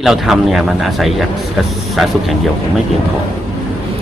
ที่เราทำเนี่ยมันอาศัยจากกระสาธารณสุขอย่างเดียวคงไม่เพียงพอ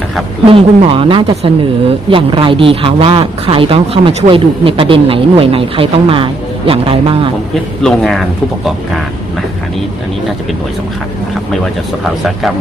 นะครับมุมคุณหมอน่าจะเสนออย่างไรดีคะว่าใครต้องเข้ามาช่วยดูในประเด็นไหนหน่วยไหนใครต้องมาอย่างไรบ้างอะผมคิดโรงงานผู้ประกอบการนะอันนี้อันนี้น่าจะเป็นหน่วยสำคัญนะครับไม่ว่าจะสภาอุตสาหกรรม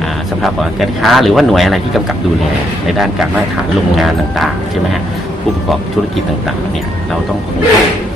อ่าสภาหอการค้า หรือว่าหน่วยอะไรที่กำกับดูแลในด้านการมาตรฐานโรงงานต่างๆใช่ไหมฮะผู้ประกอบธุรกิจต่างๆเนี่ยเราต้องคงต้อง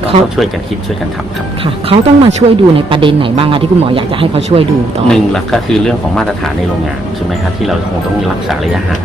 เราต้องช่วยกันคิดช่วยกันทำครับค่ะ เขาต้องมาช่วยดูในประเด็นไหนบ้างอะที่คุณหมออยากจะให้เขาช่วยดูต่อหนึ่งหลักก็คือเรื่องของมาตรฐานในโรงงานใช่ไหมครับที่เราคงต้องรักษาระยะห่าง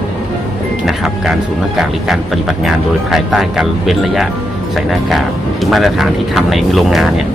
นะครับ การสวมหน้ากากหรือการปฏิบัติงานโดยภายใต้การเว้นระยะใส่หน้ากากที่มาตรฐานที่ทำในโรงงานเนี่ย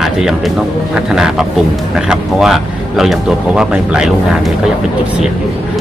อาจจะยังเป็นต้องพัฒนาปรับปรุงนะครับ เพราะว่าเรายังตรวจเพราะว่าในหลายโรงงานเนี่ยก็ยังเป็นจุดเสี่ยง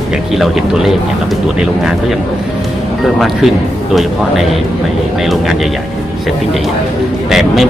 อย่างที่เราเห็นตัวเลขเนี่ยเราไปตรวจในโรงงานก็ยังเพิ่มมากขึ้น โดยเฉพาะในในในโรงงานใหญ่ ๆ เซตติ้งใหญ่ๆแต่ไม่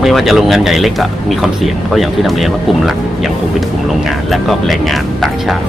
ไม่ว่าจะโรงงานใหญ่เล็กก็มีความเสี่ยงเพราะอย่างที่นำเรียนว่ากลุ่มหลักยังคงเป็นกลุ่มโรงงาน และก็แรงงานต่างชาติ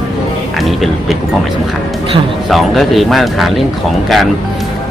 อันนี้เป็นเป็นกลุ่มเป้าหมายสำคัญค่ะสองก็คือมาตรฐานเรื่องของการ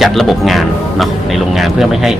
จัดระบบงานเนาะในโรงงานเพื่อไม่ให้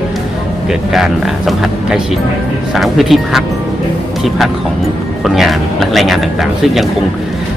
เกิดการอ่าสัมผัสใกล้ชิดสามคือที่พักที่พักของคนงานและแรงงานต่างๆ ซึ่งยังคง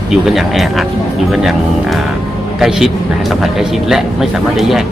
อยู่กันอย่างแออัดอยู่กันอย่างอ่าใกล้ชิดนะฮะสัมผัสใกล้ชิดและไม่สามารถจะแยก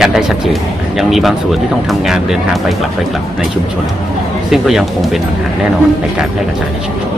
กันได้ชัดเจนยังมีบางส่วนที่ต้องทำงานเดินทางไปกลับไปกลับในชุมชน ซึ่งก็ยังคงเป็นปัญหาแน่นอนในการแพร่กระจายในชุมชน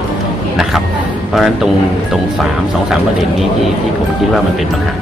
นะครับ เพราะฉะนั้นตรงตรงสามสองสามประเด็นนี้ที่ที่ผมคิดว่ามันเป็นปัญหา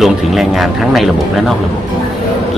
รวมถึงแรงงานทั้งในระบบและนอกระบบ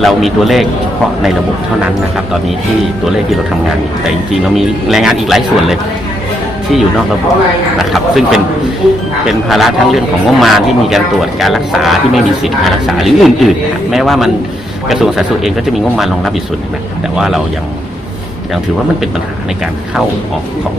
เรามีตัวเลขเฉพาะในระบบเท่านั้นนะครับ ตอนนี้ที่ตัวเลขที่เราทำงานแต่จริงๆเรามีแรงงานอีกหลายส่วนเลย ที่อยู่นอกระบบนะครับ ซึ่งเป็นเป็นภาระทั้งเรื่องของงบประมาณที่มีการตรวจการรักษาที่ไม่มีสิทธิ์การรักษาหรืออื่นๆนะครับแม้ว่ามันกระทรวงสาธารณสุขเองก็จะมีงบประมาณรองรับอีกส่วนหนึงนะแต่ว่าเรายังยังถือว่ามันเป็นปัญหาในการเข้าออกของ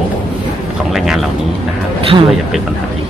ของแรงงานเหล่านี้นะครับค่ะก็ยังเป็นปัญหาอยู่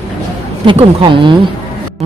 ในกลุ่มของ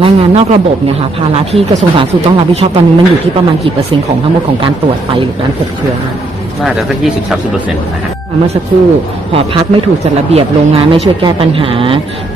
แรงงานนอกระบบเนี่ยค่ะภาระที่กระทรวงสาธารณสุขต้องรับผิดชอบตอนนี้มันอยู่ที่ประมาณกี่เปอร์เซ็นต์ของทั้งหมดของการตรวจไปหรือการพบเชื้อคะ น่าจะสักยี่สิบสามสิบเปอร์เซ็นต์นะฮะเมื่อสักครู่หอพักไม่ถูกจัดระเบียบโรงงานไม่ช่วยแก้ปัญหา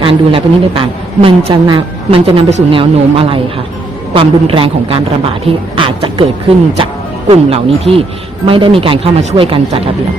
การดูแลพื้นที่ต่างๆมันจะนำมันจะนำไปสู่แนวโน้มอะไรคะความรุนแรงของการระบาดที่อาจจะเกิดขึ้นจากกลุ่มเหล่านี้ที่ไม่ได้มีการเข้ามาช่วยกันจัดระเบียบ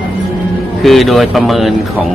คือโดยประเมินของ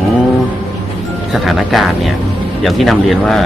สถานการณ์เนี่ย อย่างที่นำเรียนว่า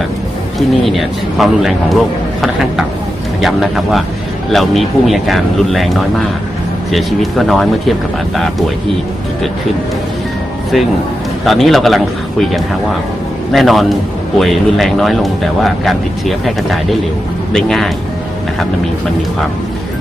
ที่นี่เนี่ยความรุนแรงของโรคค่อนข้างต่ำย้ำนะครับว่าเรามีผู้มีอาการรุนแรงน้อยมาก เสียชีวิตก็น้อยเมื่อเทียบกับอัตราป่วยที่ที่เกิดขึ้น ซึ่งตอนนี้เรากำลังคุยกันฮะว่า แน่นอนป่วยรุนแรงน้อยลง แต่ว่าการติดเชื้อแพร่กระจายได้เร็วได้ง่ายนะครับมันมีมันมีความ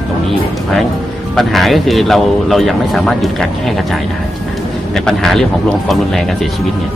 ตรงนี้อยู่เพราะฉะนั้นปัญหาก็คือเราเรายังไม่สามารถหยุดการแพร่กระจายได้นะแต่ปัญหาเรื่องของโรวมความรุนแรงการเสียชีวิตเนี่ย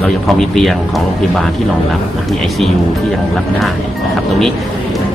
เรายังพอมีเตียงของโรงพยาบาลที่รองรับมี ICU ที่ยังรับได้นะครับตรงนี้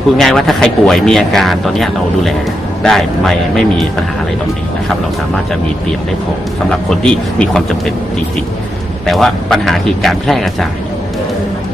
พูดง่ายว่าถ้าใครป่วยมีอาการตอนนี้เราดูแล ได้ไม่ไม่มีปัญหาอะไรตอนนี้นะครับ เราสามารถจะมีเตียงได้พอสำหรับคนที่มีความจำเป็นจริงๆ แต่ว่าปัญหาคือการแพร่กระจาย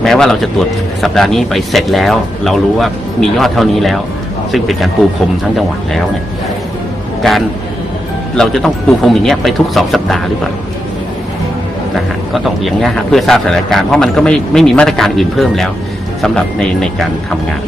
แม้ว่าเราจะตรวจสัปดาห์นี้ไปเสร็จแล้ว เรารู้ว่ามียอดเท่านี้แล้ว ซึ่งเป็นการปูพรมทั้งจังหวัดแล้วเนี่ยการเราจะต้องปูพรมอย่างเงี้ยไปทุกสองสัปดาห์หรือเปล่านะฮะก็ต้องอย่างเงี้ยฮะเพื่อทราบสถานการณ์เพราะมันก็ไม่ไม่มีมาตรการอื่นเพิ่มแล้วสำหรับในในการทำงาน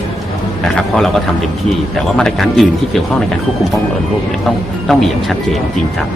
นะครับเพราะเราก็ทำเต็มที่ แต่ว่ามาตรการอื่นที่เกี่ยวข้องในการควบคุมป้องกันโรคเนี่ยต้องต้องมีอย่างชัดเจนจริงจัง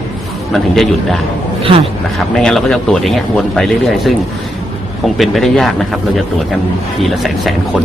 มันถึงจะหยุดได้ค่ะนะครับไม่งั้นเราก็จะตรวจอย่างเงี้ยวนไปเรื่อยๆ ซึ่งคงเป็นไปได้ยากนะครับ เราจะตรวจกันทีละแสนแสนคน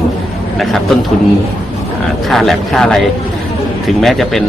นะครับ ต้นทุนอ่าค่าแลบค่าอะไร ถึงแม้จะเป็น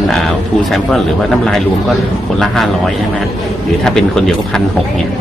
ทูแซมเปิลหรือว่าน้ำลายรวมก็คนละห้าร้อยใช่ไหมหรือถ้าเป็นคนเดียวก็พันหกเนี่ย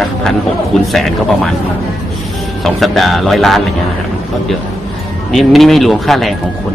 นะพันหกคูณแสนก็ประมาณสองสัปดาห์ร้อยล้านอะไรเงี้ยนะครับก็เยอะ นี่นี่ไม่รวมค่าแรงของคน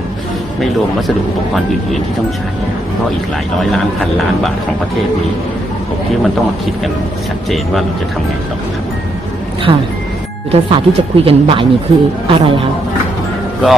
ไม่รวมวัสดุอุปกรณ์อื่น ๆ ที่ต้องใช้ก็อีกหลายร้อยล้านพันล้านบาทของประเทศนี้ผมคิดว่ามันต้องมาคิดกันชัดเจนว่าเราจะทำไงต่อครับ ค่ะยุทธศาสตร์ที่จะคุยกันบ่ายนี้คืออะไรคะก็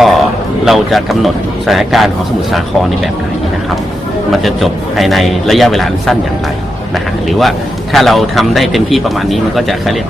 เราจะกำหนดสถานการณ์ของสมุทรสาครในแบบไหนนะครับ มันจะจบภายในระยะเวลาอันสั้นอย่างไรนะฮะหรือว่าถ้าเราทำได้เต็มที่ประมาณนี้มันก็จะเขาเรียก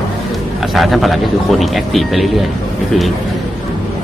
อาสาท่านประหลัดก็คือโคนิกแอคทีฟไปเรื่อยๆก็คือ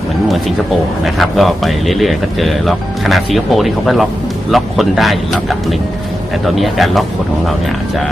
เหมือนเหมือนสิงคโปร์นะครับ ก็ไปเรื่อยๆ ก็เจอล็อกขนาดสิงคโปร์นี่เขาก็ล็อกล็อกคนได้ระดับหนึ่ง แต่ตอนนี้การล็อกคนของเราเนี่ยอาจจะ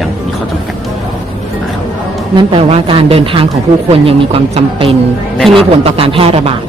ยังมีข้อจำกัดนะครับนั่นแปลว่าการเดินทางของผู้คนยังมีความจำเป็นแน่นอนที่มีผลต่อการแพร่ระบาด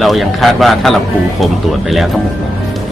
เรายังคาดว่าถ้าเราปูพรมตรวจไปแล้วทั้งหมด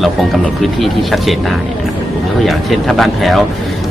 เราคงกำหนดพื้นที่ที่ชัดเจนได้นะครับผมยกตัวอย่างเช่น ถ้าบ้านแพ้ว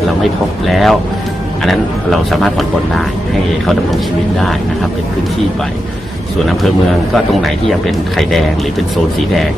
เราไม่พบแล้ว อันนั้นเราสามารถผ่อนปลนได้ให้เขาดำรงชีวิตได้นะครับ เป็นพื้นที่ไป ส่วนอำเภอเมืองก็ตรงไหนที่ยังเป็นไข่แดงหรือเป็นโซนสีแดง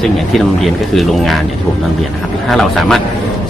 ซึ่งอย่างที่นำเรียนก็คือโรงงานอย่างที่ผมนำเรียนนะครับ ถ้าเราสามารถ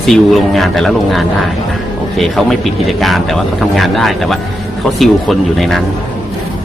ซีลโรงงานแต่ละโรงงานได้นะโอเคเขาไม่ปิดกิจการ แต่ว่าเขาทำงานได้ แต่ว่าเขาซีลคนอยู่ในนั้น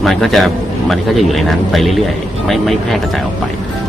มันก็จะมันก็จะอยู่ในนั้นไปเรื่อยๆ ไม่ไม่แพร่กระจายออกไป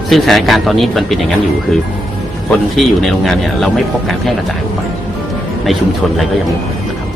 ซึ่งสถานการณ์ตอนนี้มันเป็นอย่างนั้นอยู่คือ คนที่อยู่ในโรงงานเนี่ยเราไม่พบการแพร่กระจายออกไป ในชุมชนอะไรก็ยัง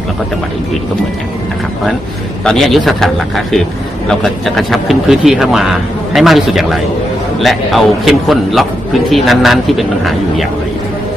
ไม่พบนะครับแล้วก็จังหวัดอื่นๆก็เหมือนกันนะครับเพราะฉะนั้นตอนนี้ยุทธศาสตร์หลักก็คือ เราก็จะกระชับขึ้นพื้นที่เข้ามาให้มากที่สุดอย่างไร และเอาเข้มข้นล็อกพื้นที่นั้น ๆ ที่เป็นปัญหาอยู่อย่างไร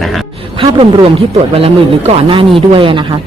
นะฮะภาพรวมๆที่ตรวจวันละหมื่นหรือก่อนหน้านี้ด้วยอะนะคะ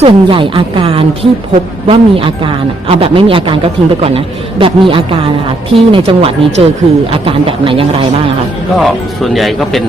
ส่วนใหญ่อาการที่พบว่ามีอาการอะเอาแบบไม่มีอาการก็ทิ้งไปก่อนนะ แบบมีอาการนะคะที่ในจังหวัดนี้เจอคืออาการแบบไหนอย่างไรบ้างอะคะก็ส่วนใหญ่ก็เป็น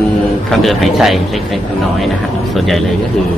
ทางเดินหายใจเล็กๆน้อยๆนะฮะส่วนใหญ่เลยก็คือ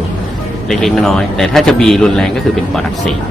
เล็กๆน้อยๆแต่ถ้าจะบีรุนแรงก็คือเป็นปอดอักเสบ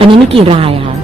อันนี้ไม่กี่รายอะคะ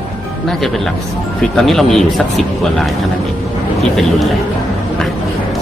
น่าจะเป็นหลักคือตอนนี้เรามีอยู่สักสิบกว่ารายเท่านั้นเองที่เป็นรุนแรงนะ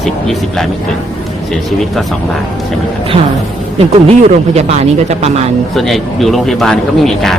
สิบยี่สิบรายไม่เกินเสียชีวิตก็สองรายใช่ไหมครับ ค่ะอย่างกลุ่มที่อยู่โรงพยาบาลนี้ก็จะประมาณส่วนใหญ่อยู่โรงพยาบาลก็ไม่มีอาการ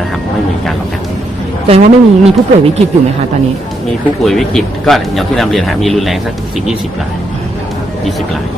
นะครับไม่มีอาการหรอกครับ แสดงว่าไม่มีมีผู้ป่วยวิกฤตอยู่ไหมคะตอนนี้ มีผู้ป่วยวิกฤตก็อย่างที่นำเรียนฮะมีรุนแรงสักสิบยี่สิบราย ยี่สิบราย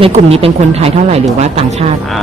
ในกลุ่มนี้เป็นคนไทยเท่าไหร่หรือว่าต่างชาติอ่า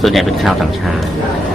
ส่วนใหญ่เป็นชาวต่างชาติ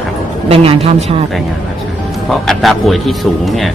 ครับแรงงานข้ามชาติ แรงงานต่างชาติเพราะอัตราป่วยที่สูงเนี่ย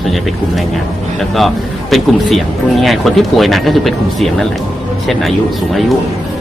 ส่วนใหญ่เป็นกลุ่มแรงงาน แล้วก็เป็นกลุ่มเสี่ยงพูดง่ายๆคนที่ป่วยหนักก็คือเป็นกลุ่มเสี่ยงนั่นแหละ เช่นอายุสูงอายุ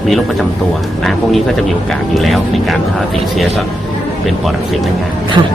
มีโรคประจำตัวนะพวกนี้ก็จะมีโอกาสอยู่แล้ว ในการถ้าติดเชื้อก็เป็นปอดอักเสบได้ง่ายค่ะ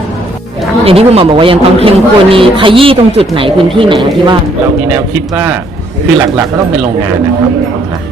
อย่างที่คุณหมอบอกว่ายังต้องเข้มข้นนี่ขยี้ตรงจุดไหนพื้นที่ไหนที่ว่า เรามีแนวคิดว่า คือหลักๆก็ต้องเป็นโรงงานนะครับนะ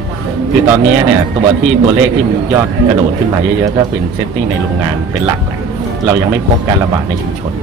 คือตอนนี้เนี่ยตัวที่ตัวเลขที่มียอดกระโดดขึ้นมาเยอะๆ ก็เป็นเซตติ้งในโรงงานเป็นหลักแหละเรายังไม่พบการระบาดในชุมชน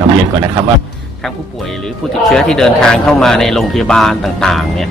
นำเรียนก่อนนะครับว่าทั้งผู้ป่วยหรือผู้ติดเชื้อที่เดินทางเข้ามาในโรงพยาบาลต่างๆ เนี่ย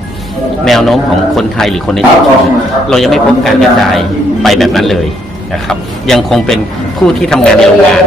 แนวโน้มของคนไทยหรือคนในชุมชนเรายังไม่พบการกระจายไปแบบนั้นเลยนะครับ ยังคงเป็นผู้ที่ทำงานในโรงงาน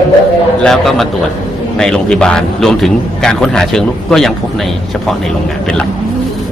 แล้วก็มาตรวจในโรงพยาบาล รวมถึงการค้นหาเชิงลุกก็ยังพบในเฉพาะในโรงงานเป็นหลัก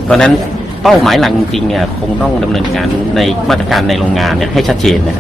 เพราะฉะนั้นเป้าหมายหลักจริงๆเนี่ยคงต้องดำเนินการในมาตรการในโรงงานเนี่ยให้ชัดเจนนะ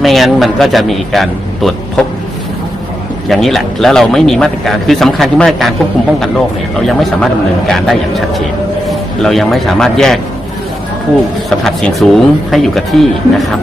ไม่งั้นมันก็จะมีการตรวจพบอย่างนี้แหละ แล้วเราไม่มีมาตรการคือสำคัญคือมาตรการควบคุมป้องกันโรคเนี่ยเรายังไม่สามารถดำเนินการได้อย่างชัดเจน เรายังไม่สามารถแยกผู้สัมผัสเสี่ยงสูงให้อยู่กับที่นะครับ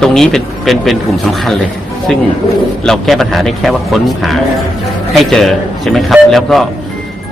ตรงนี้เป็นเป็นเป็นกลุ่มสำคัญเลย ซึ่งเราแก้ปัญหาได้แค่ว่าค้นหาให้เจอใช่ไหมครับ แล้วก็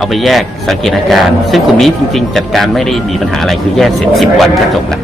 เอาไปแยกสังเกตอาการ ซึ่งกลุ่มนี้จริง ๆ จัดการไม่ได้มีปัญหาอะไรคือแยกเสร็จสิบวันก็จบละ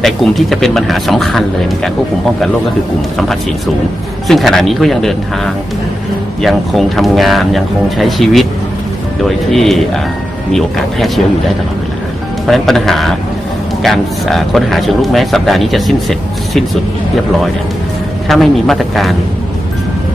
แต่กลุ่มที่จะเป็นปัญหาสำคัญเลยในการควบคุมป้องกันโรคก็คือกลุ่มสัมผัสเสี่ยงสูง ซึ่งขณะนี้ก็ยังเดินทาง ยังคงทำงาน ยังคงใช้ชีวิต โดยที่มีโอกาสแพร่เชื้ออยู่ได้ตลอดเวลา เพราะฉะนั้นปัญหาการค้นหาเชิงลุกแม้สัปดาห์นี้จะสิ้นเสร็จสิ้นสุดเรียบร้อยเนี่ยถ้าไม่มีมาตรการ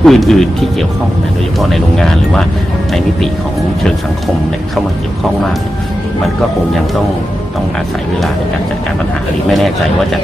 อื่นๆที่เกี่ยวข้องนะโดยเฉพาะในโรงงานหรือว่าในมิติของเชิงสังคมเนี่ยเข้ามาเกี่ยวข้องมาก มันก็คงยังต้องต้องอาศัยเวลาในการจัดการปัญหาหรือไม่แน่ใจว่าจะ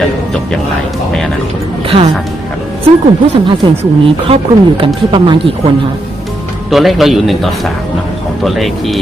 จะจบอย่างไรในอนาคตค่ะครับซึ่งกลุ่มผู้สัมผัสเสี่ยงสูงนี้ครอบคลุมอยู่กันที่ประมาณกี่คนคะตัวเลขเราอยู่หนึ่งต่อสามเนอะของตัวเลขที่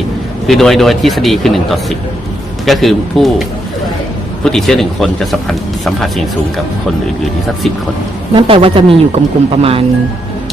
คือโดยโดยทฤษฎีคือหนึ่งต่อสิบก็คือผู้ ผู้ติดเชื้อหนึ่งคนจะสัมผัสสัมผัสเสี่ยงสูงกับคนอื่นๆที่สักสิบคน นั่นแปลว่าจะมีอยู่กลุ่มๆประมาณ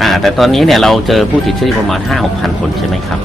อ่า แต่ตอนนี้เนี่ยเราเจอผู้ติดเชื้ออยู่ประมาณห้าหกพันคนใช่ไหมครับ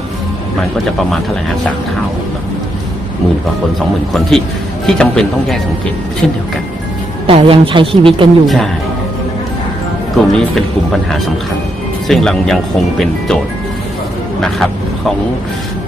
มันก็จะประมาณเท่าไหร่ฮะสามเท่าหมื่นกว่าคนสองหมื่นคนที่ที่จำเป็นต้องแยกสังเกตเช่นเดียวกัน แต่ยังใช้ชีวิตกันอยู่ใช่กลุ่มนี้เป็นกลุ่มปัญหาสำคัญ ซึ่งเรายังคงเป็นโจทย์นะครับ ของ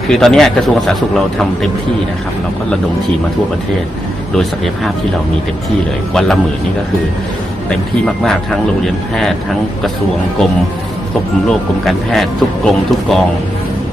คือตอนนี้กระทรวงสาธารณสุขเราทำเต็มที่นะครับ เราก็ระดมทีมมาทั่วประเทศ โดยศักยภาพที่เรามีเต็มที่เลย วันละหมื่นนี่ก็คือ เต็มที่มากๆ ทั้งโรงเรียนแพทย์ ทั้งกระทรวงกรมควบคุมโรคกรมการแพทย์ ทุกกรมทุกกอง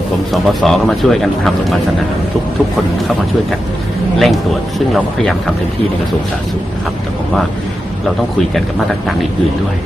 กรมสปสก็มาช่วยกันทำโรงพยาบาลสนามทุกทุกคนเข้ามาช่วยกันเร่งตรวจ ซึ่งเราก็พยายามทำเต็มที่ในกระทรวงสาธารณสุขนะครับ แต่ผมว่าเราต้องคุยกันกับมาตรการอื่นๆด้วย